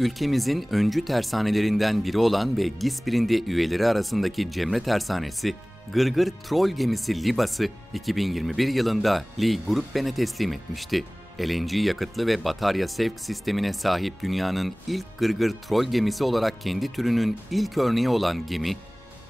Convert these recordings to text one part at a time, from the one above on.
ülkemizin öncü tersanelerinden biri olan ve GİSPİR'inde üyeleri arasındaki Cemre Tersanesi, Gırgır Troll gemisi Libas'ı 2021 yılında Lee Gruppen'e teslim etmişti. LNG yakıtlı ve batarya sevk sistemine sahip dünyanın ilk Gırgır Troll gemisi olarak kendi türünün ilk örneği olan gemi,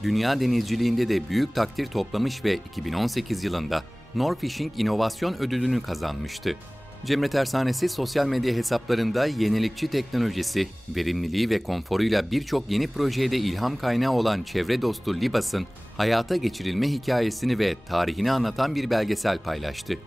dünya denizciliğinde de büyük takdir toplamış ve 2018 yılında Norfishing İnovasyon Ödülünü kazanmıştı. Cemre Tersanesi sosyal medya hesaplarında yenilikçi teknolojisi, verimliliği ve konforuyla birçok yeni projeye de ilham kaynağı olan çevre dostu Libas'ın hayata geçirilme hikayesini ve tarihini anlatan bir belgesel paylaştı.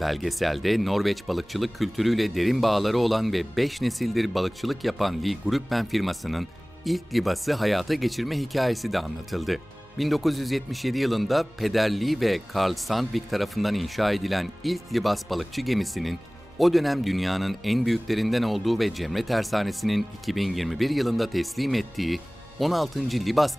Belgeselde Norveç balıkçılık kültürüyle derin bağları olan ve 5 nesildir balıkçılık yapan Lee Grupman firmasının ilk libası hayata geçirme hikayesi de anlatıldı. 1977 yılında Peder Lee ve Carl Sandvik tarafından inşa edilen ilk libas balıkçı gemisinin o dönem dünyanın en büyüklerinden olduğu ve Cemre Tersanesi'nin 2021 yılında teslim ettiği 16. Libas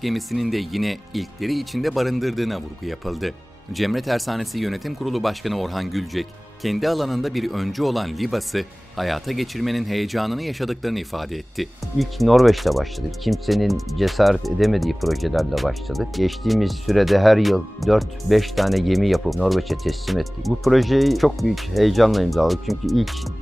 gemisinin de yine ilkleri içinde barındırdığına vurgu yapıldı. Cemre Tersanesi Yönetim Kurulu Başkanı Orhan Gülcek, kendi alanında bir öncü olan Libas'ı hayata geçirmenin heyecanını yaşadıklarını ifade etti. İlk Norveç'te başladık. Kimsenin cesaret edemediği projelerle başladık. Geçtiğimiz sürede her yıl 4-5 tane gemi yapıp Norveç'e teslim ettik. Bu projeyi çok büyük heyecanla imzaladık çünkü ilk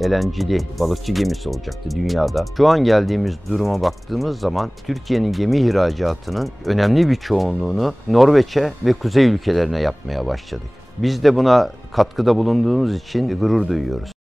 elencili balıkçı gemisi olacaktı dünyada. Şu an geldiğimiz duruma baktığımız zaman Türkiye'nin gemi ihracatının önemli bir çoğunluğunu Norveç'e ve kuzey ülkelerine yapmaya başladık. Biz de buna katkıda bulunduğumuz için gurur duyuyoruz.